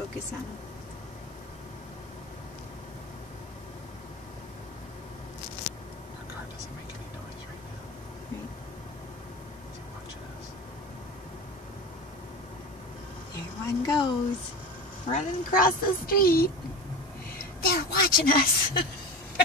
focus on them. Our car doesn't make any noise right now. Right. Is he watching us? There one goes, running across the street. They're watching us.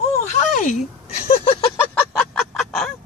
oh, hi.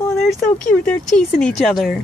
oh, they're so cute. They're chasing each other.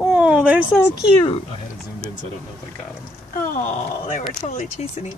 Oh, they're so cute. So I don't know if I got him. Oh, they were totally chasing each